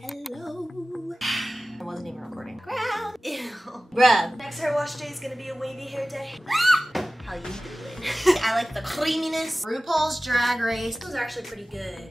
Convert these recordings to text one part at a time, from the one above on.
Hello. I wasn't even recording. Ground. Ew. Bruh. Next hair wash day is gonna be a wavy hair day. How you doing? I like the creaminess. RuPaul's Drag Race. Those are actually pretty good.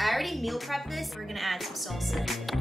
I already meal prepped this. We're gonna add some salsa.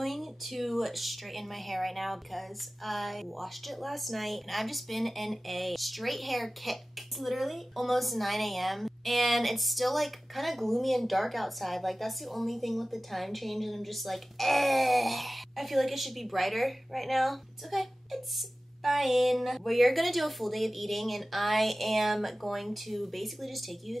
To straighten my hair right now because I washed it last night and I've just been in a straight hair kick. It's literally almost 9 a.m. and it's still like kind of gloomy and dark outside. Like that's the only thing with the time change and I'm just like, eh. I feel like it should be brighter right now. It's okay. It's fine. We are gonna do a full day of eating and I am going to basically just take you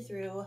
through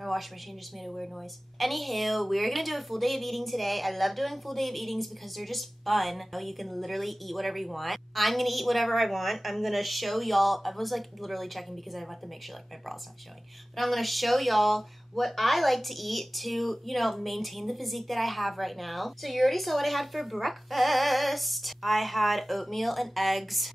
my washing machine just made a weird noise. Anywho, we're gonna do a full day of eating today. I love doing full day of eatings because they're just fun. You can literally eat whatever you want. I'm gonna eat whatever I want. I'm gonna show y'all. I was like literally checking because I have to make sure like my bra's not showing. But I'm gonna show y'all what I like to eat to, you know, maintain the physique that I have right now. So you already saw what I had for breakfast. I had oatmeal and eggs.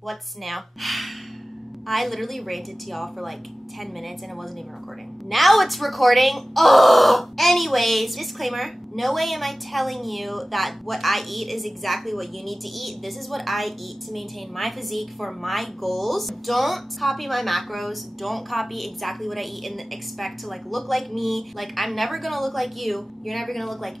What's now? I literally ranted to y'all for like 10 minutes and it wasn't even recording. Now it's recording. Oh! Anyways, disclaimer no way am I telling you that what I eat is exactly what you need to eat. This is what I eat to maintain my physique for my goals. Don't copy my macros. Don't copy exactly what I eat and expect to like look like me. Like, I'm never gonna look like you. You're never gonna look like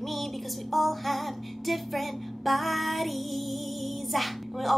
me because we all have different bodies.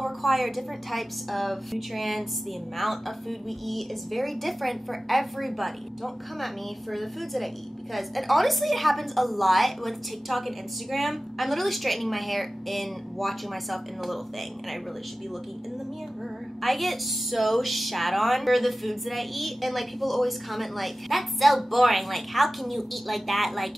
All require different types of nutrients. The amount of food we eat is very different for everybody. Don't come at me for the foods that I eat because, and honestly, it happens a lot with TikTok and Instagram. I'm literally straightening my hair in watching myself in the little thing, and I really should be looking in the mirror. I get so shat on for the foods that I eat, and like people always comment like, "That's so boring. Like, how can you eat like that? Like."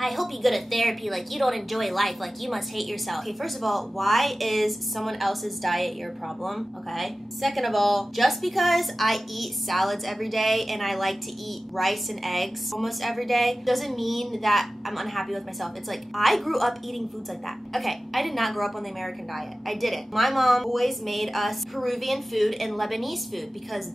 I hope you go to therapy. Like, you don't enjoy life. Like, you must hate yourself. Okay, first of all, why is someone else's diet your problem? Okay. Second of all, just because I eat salads every day and I like to eat rice and eggs almost every day doesn't mean that I'm unhappy with myself. It's like, I grew up eating foods like that. Okay, I did not grow up on the American diet. I didn't. My mom always made us Peruvian food and Lebanese food because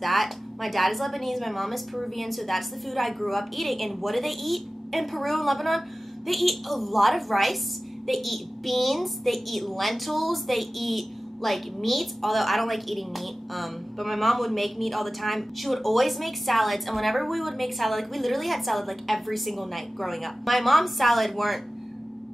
that, my dad is Lebanese, my mom is Peruvian, so that's the food I grew up eating. And what do they eat? In Peru and Lebanon, they eat a lot of rice. They eat beans. They eat lentils. They eat like meat. Although I don't like eating meat, um, but my mom would make meat all the time. She would always make salads, and whenever we would make salad, like we literally had salad like every single night growing up. My mom's salad weren't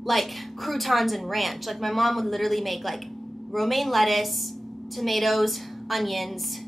like croutons and ranch. Like my mom would literally make like romaine lettuce, tomatoes, onions.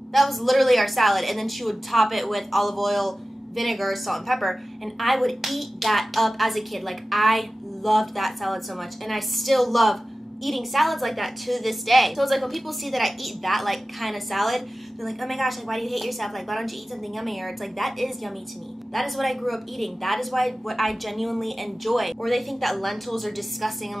That was literally our salad, and then she would top it with olive oil vinegar, salt, and pepper. And I would eat that up as a kid. Like, I loved that salad so much. And I still love eating salads like that to this day. So it's like when people see that I eat that like kind of salad, like, oh my gosh, like why do you hate yourself? Like why don't you eat something yummier? It's like that is yummy to me. That is what I grew up eating. That is why what I genuinely enjoy. Or they think that lentils are disgusting and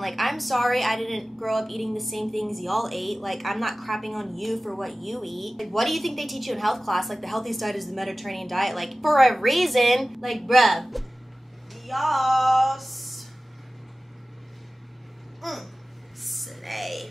like, I'm sorry I didn't grow up eating the same things y'all ate. Like I'm not crapping on you for what you eat. Like what do you think they teach you in health class? Like the healthiest diet is the Mediterranean diet. Like for a reason. Like bruh. Yas. Mm. Slay.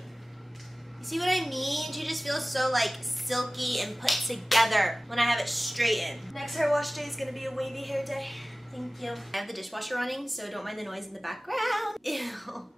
See what I mean? She just feels so like silky and put together when I have it straightened. Next hair wash day is gonna be a wavy hair day. Thank you. I have the dishwasher running, so don't mind the noise in the background. Ew.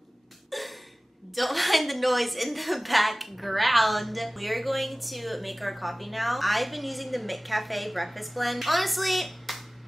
Don't mind the noise in the background. We are going to make our coffee now. I've been using the McCafe breakfast blend. Honestly,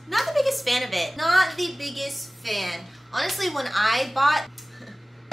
not the biggest fan of it. Not the biggest fan. Honestly, when I bought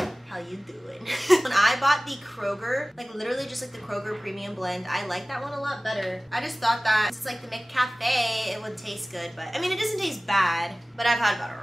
how you doing? when I bought the Kroger, like literally just like the Kroger premium blend, I like that one a lot better. I just thought that it's like the McCafe, it would taste good, but I mean, it doesn't taste bad, but I've had better.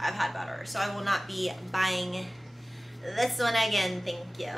I've had better, so I will not be buying this one again, thank you.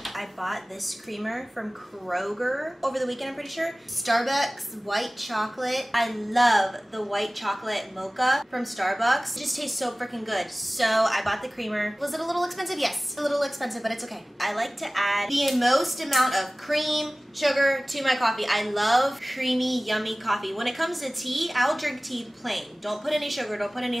I bought this creamer from Kroger over the weekend, I'm pretty sure. Starbucks white chocolate. I love the white chocolate mocha from Starbucks. It just tastes so freaking good. So I bought the creamer. Was it a little expensive? Yes, a little expensive, but it's okay. I like to add the most amount of cream, sugar to my coffee. I love creamy, yummy coffee. When it comes to tea, I'll drink tea plain. Don't put any sugar, don't put any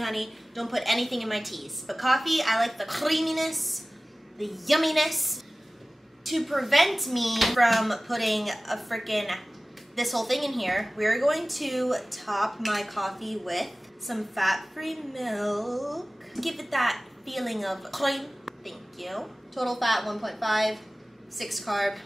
honey, don't put anything in my teas. But coffee, I like the creaminess, the yumminess. To prevent me from putting a freaking this whole thing in here, we're going to top my coffee with some fat-free milk. Give it that feeling of cream. Thank you. Total fat 1.5, 6 carb.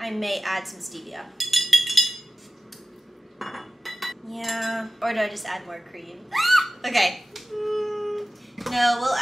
I may add some stevia. Yeah. Or do I just add more cream? okay. Mm, no, we'll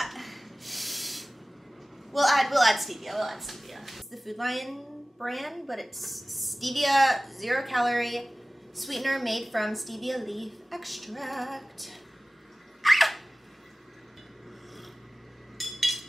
we'll add we'll add stevia. We'll add stevia. It's the Food Lion brand, but it's stevia, zero calorie sweetener made from stevia leaf extract. Ah!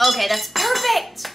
Okay, that's perfect.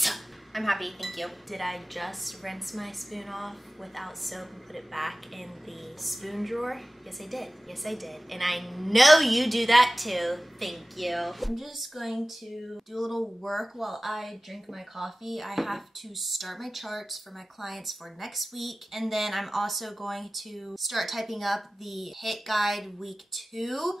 I'm happy, thank you. Did I just rinse my spoon off without soap and put it back in the spoon drawer? Yes, I did. Yes, I did. And I know you do that too. Thank you. I'm just going to do a little work while I drink my coffee. I have to start my charts for my clients for next week. And then I'm also going to start typing up the HIIT guide week two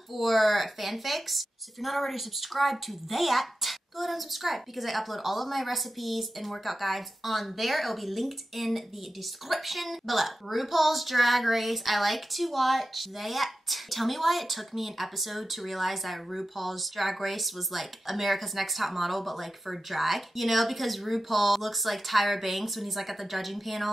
for fanfix. So if you're not already subscribed to that, go ahead and subscribe because I upload all of my recipes and workout guides on there. It'll be linked in the description below. RuPaul's Drag Race. I like to watch that. Tell me why it took me an episode to realize that RuPaul's Drag Race was like America's Next Top Model, but like for drag. You know, because RuPaul looks like Tyra Banks when he's like at the judging panel.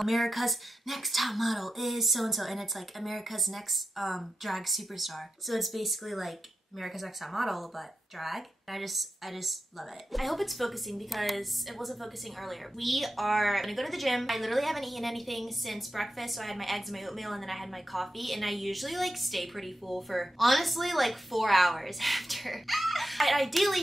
America's Next Top Model is so-and-so and it's like America's Next um, Drag Superstar. So it's basically like America's Next Top Model, but drag. I just, I just love it. I hope it's focusing because it wasn't focusing earlier. We are gonna go to the gym. I literally haven't eaten anything since breakfast, so I had my eggs and my oatmeal and then I had my coffee and I usually like stay pretty full for honestly like four hours after. I ideally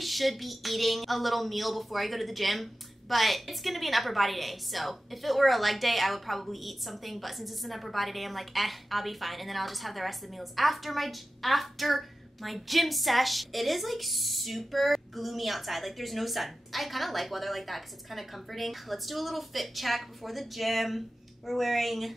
should be eating a little meal before I go to the gym, but it's gonna be an upper body day. So if it were a leg day, I would probably eat something. But since it's an upper body day, I'm like, eh, I'll be fine. And then I'll just have the rest of the meals after my after my gym sesh. It is like super gloomy outside, like there's no sun. I kind of like weather like that because it's kind of comforting. Let's do a little fit check before the gym. We're wearing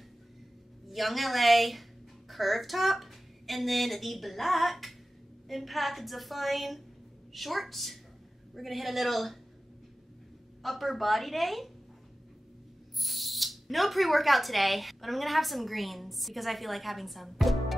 Young LA curve top and then the black Impact Define shorts. We're gonna hit a little upper body day. No pre-workout today, but I'm gonna have some greens because I feel like having some.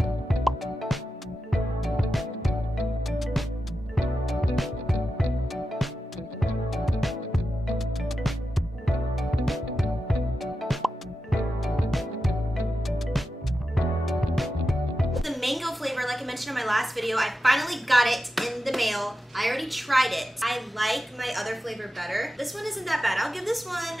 Video, I finally got it in the mail. I already tried it. I like my other flavor better. This one isn't that bad. I'll give this one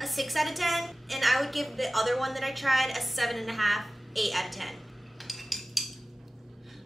a 6 out of 10, and I would give the other one that I tried a 7.5, 8 out of 10.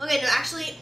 Okay, no, actually,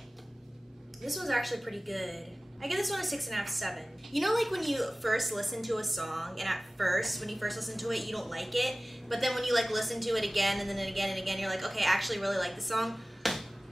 this one's actually pretty good. I give this one a six and a half, seven. You know, like when you first listen to a song, and at first, when you first listen to it, you don't like it, but then when you like listen to it again and then again and again, you're like, okay, I actually really like the song.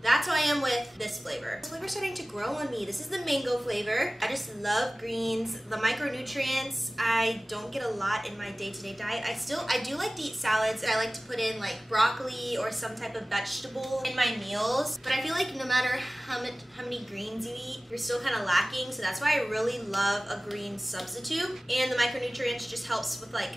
That's how I am with this flavor. This flavor's starting to grow on me. This is the mango flavor. I just love greens. The micronutrients, I don't get a lot in my day-to-day diet. I still, I do like to eat salads. I like to put in like broccoli or some type of vegetable in my meals. But I feel like no matter how, much, how many greens you eat, you're still kind of lacking. So that's why I really love a green substitute. And the micronutrients just helps with like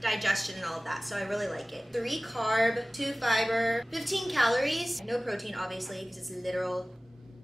digestion and all of that. So I really like it. Three carb, two fiber, 15 calories. No protein, obviously, because literal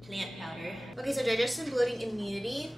plant powder. Okay, so digestion, bloating, immunity.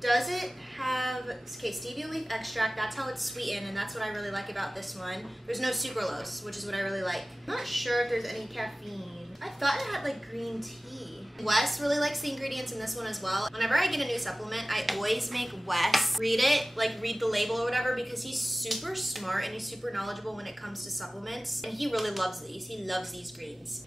Does it have, okay, stevia leaf extract, that's how it's sweetened, and that's what I really like about this one. There's no sucralose, which is what I really like. I'm not sure if there's any caffeine. I thought it had like green tea. Wes really likes the ingredients in this one as well. Whenever I get a new supplement, I always make Wes read it, like read the label or whatever, because he's super smart and he's super knowledgeable when it comes to supplements. And he really loves these. He loves these greens.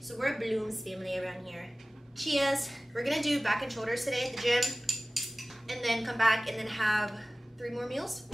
So we're a Blooms family around here. Cheers. We're gonna do back and shoulders today at the gym and then come back and then have three more meals.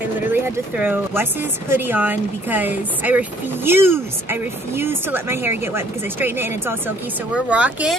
I literally had to throw Wes's hoodie on because I refuse, I refuse to let my hair get wet because I straighten it and it's all silky. So we're rocking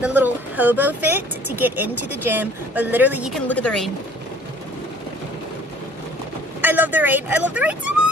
the little hobo fit to get into the gym. But literally you can look at the rain. I love the rain. I love the rain so much.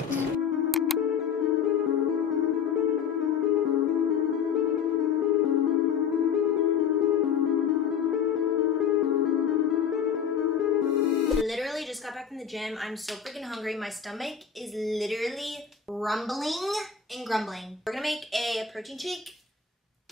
I'm so freaking hungry. My stomach is literally rumbling and grumbling. We're gonna make a protein shake.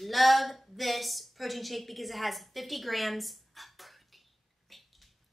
Love this protein shake because it has 50 grams of protein.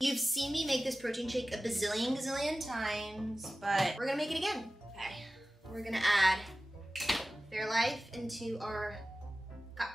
You've seen me make this protein shake a bazillion gazillion times, but we're gonna make it again. Okay, we're gonna add Fairlife into our cup.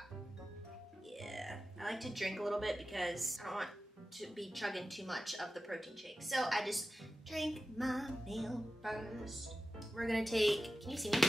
Yeah, I like to drink a little bit because I don't want to be chugging too much of the protein shake. So I just drink my meal first. We're gonna take, can you see me?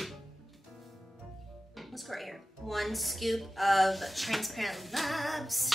Let's go right here. One scoop of transparent labs.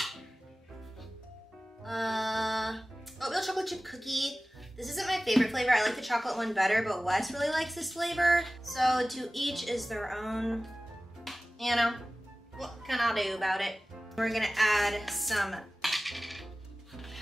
Uh, oatmeal chocolate chip cookie. This isn't my favorite flavor. I like the chocolate one better, but Wes really likes this flavor. So to each is their own, you know, what can I do about it? We're gonna add some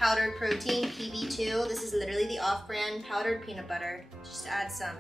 powdered protein, PB2. This is literally the off-brand powdered peanut butter. Just add some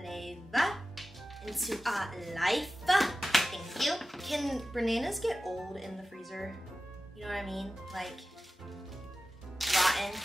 flavor into our life. Thank you. Can bananas get old in the freezer? You know what I mean? Like, rotten?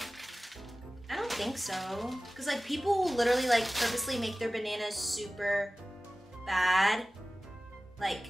I don't think so. Cause like people will literally like purposely make their bananas super bad. Like,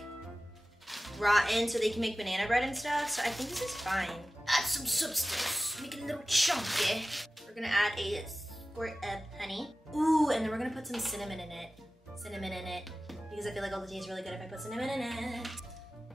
rotten so they can make banana bread and stuff. So I think this is fine. Add some substance, make it a little chunky. We're gonna add a squirt of honey. Ooh, and then we're gonna put some cinnamon in it. Cinnamon in it, because I feel like all the tea is really good if I put cinnamon in it.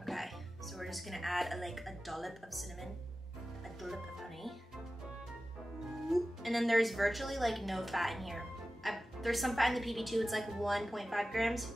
Okay, so we're just gonna add a, like a dollop of cinnamon, a dollop of honey. And then there's virtually like no fat in here. I, there's some fat in the PB2, it's like 1.5 grams. So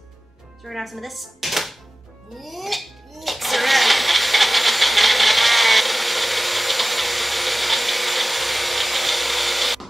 we're gonna have some of this.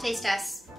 Taste test.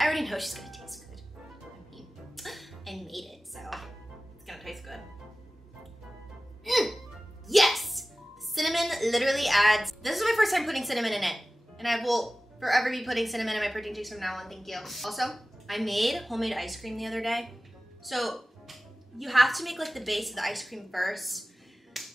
I already know she's gonna taste good. I made it, so it's gonna taste good. Mm, yes! Cinnamon literally adds, this is my first time putting cinnamon in it. And I will forever be putting cinnamon in my protein shakes from now on, thank you. Also, I made homemade ice cream the other day. So you have to make like the base of the ice cream first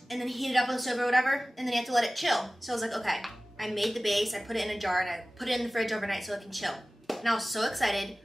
and then heat it up on the stove or whatever, and then you have to let it chill. So I was like, okay, I made the base, I put it in a jar, and I put it in the fridge overnight so it can chill. And I was so excited.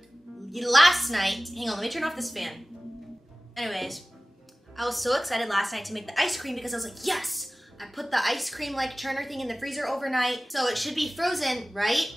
Last night, hang on, let me turn off this fan. Anyways, I was so excited last night to make the ice cream because I was like, yes, I put the ice cream like churner thing in the freezer overnight, so it should be frozen, right?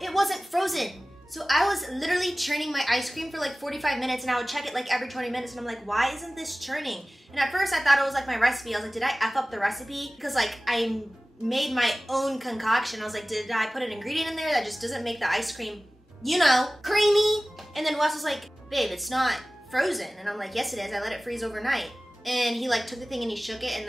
It wasn't frozen. So I was literally churning my ice cream for like 45 minutes and I would check it like every 20 minutes and I'm like, why isn't this churning? And at first I thought it was like my recipe. I was like, did I F up the recipe? Because like I made my own concoction. I was like, did I put an ingredient in there that just doesn't make the ice cream, you know, creamy? And then Wes was like, babe, it's not frozen. And I'm like, yes it is. I let it freeze overnight. And he like took the thing and he shook it and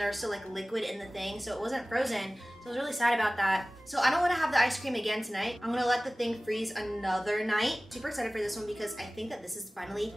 there's still like liquid in the thing. So it wasn't frozen. So I was really sad about that. So I don't want to have the ice cream again tonight. I'm gonna let the thing freeze another night. Super excited for this one because I think that this is finally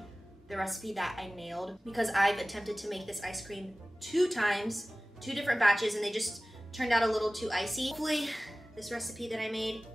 the recipe that I nailed because I've attempted to make this ice cream two times, two different batches, and they just turned out a little too icy. Hopefully this recipe that I made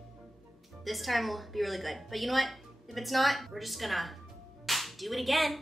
this time will be really good. But you know what? If it's not, we're just gonna do it again,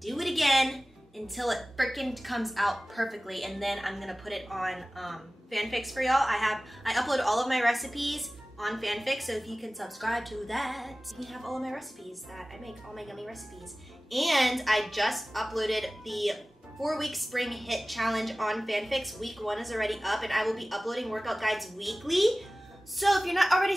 do it again, until it freaking comes out perfectly and then I'm gonna put it on um, fanfix for y'all. I have, I upload all of my recipes on fanfic so if you can subscribe to that, you have all of my recipes that I make, all my yummy recipes. And I just uploaded the four week spring HIIT challenge on fanfix. Week one is already up and I will be uploading workout guides weekly. So if you're not already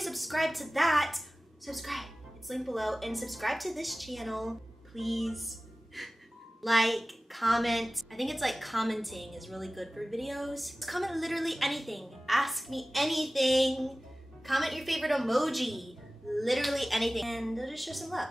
subscribed to that, subscribe. It's linked below and subscribe to this channel, please like, comment. I think it's like commenting is really good for videos. Just comment literally anything. Ask me anything. Comment your favorite emoji. Literally anything. And they'll just show some love.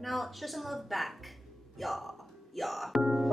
Now show some love back. Y'all. Y'all.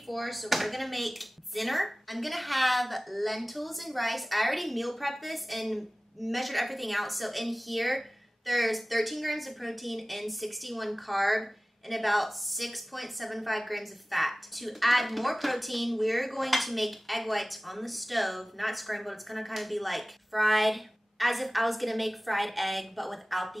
4.44, so we're gonna make dinner. I'm gonna have lentils and rice. I already meal prepped this and measured everything out. So in here, there's 13 grams of protein and 61 carb and about 6.75 grams of fat. To add more protein, we're going to make egg whites on the stove, not scrambled, it's gonna kind of be like fried, as if I was gonna make fried egg, but without the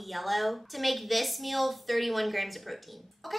yellow. To make this meal, 31 grams of protein. Okay?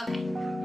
Okay.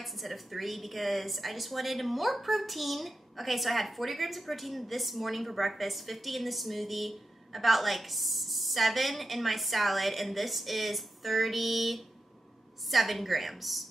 Whites instead of three because I just wanted more protein. Okay, so I had 40 grams of protein this morning for breakfast, 50 in the smoothie, about like seven in my salad, and this is 37 grams.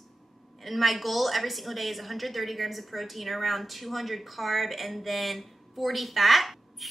And my goal every single day is 130 grams of protein, around 200 carb, and then 40 fat. So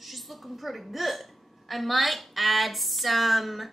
she's looking pretty good. I might add some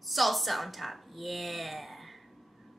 salsa on top. Yeah.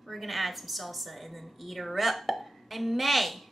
We're gonna add some salsa and then eat her up. I may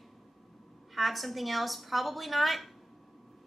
have something else, probably not,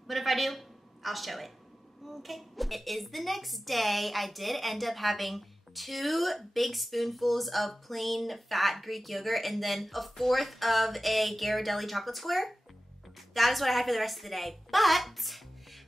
but if I do, I'll show it. Okay. It is the next day. I did end up having two big spoonfuls of plain fat Greek yogurt and then a fourth of a Ghirardelli chocolate square. That is what I had for the rest of the day. But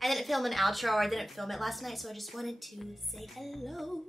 I didn't film an outro or I didn't film it last night, so I just wanted to say hello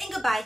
and goodbye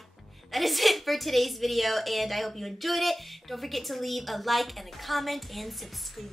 that is it for today's video, and I hope you enjoyed it. Don't forget to leave a like and a comment and subscribe.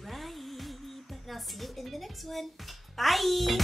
And I'll see you in the next one. Bye!